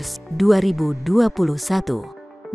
Tears 2021.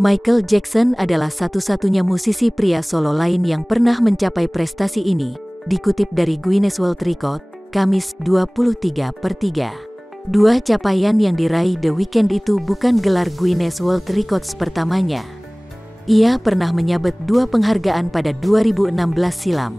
Michael Jackson adalah satu-satunya musisi pria solo lain yang pernah mencapai prestasi ini, dikutip dari Guinness World Record, Kamis 23 per 3. Dua capaian yang diraih The Weeknd itu bukan gelar Guinness World Records pertamanya. Ia pernah menyabet dua penghargaan pada 2016 silam.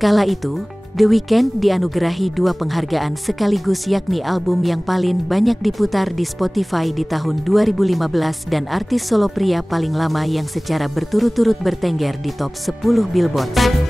Kala itu, The Weeknd dianugerahi dua penghargaan sekaligus yakni album yang paling banyak diputar di Spotify di tahun 2015 dan artis solo pria paling lama yang secara berturut-turut bertengger di top 10 Billboard.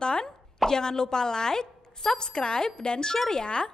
Tonton, jangan lupa like, subscribe, dan share ya.